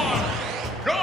one, go!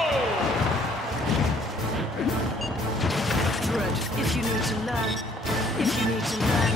Dread, if you need to learn, if you need to learn.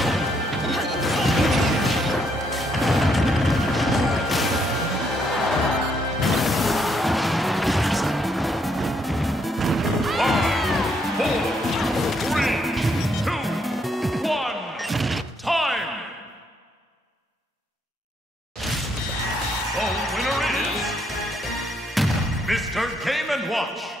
Mr. Game and Watch.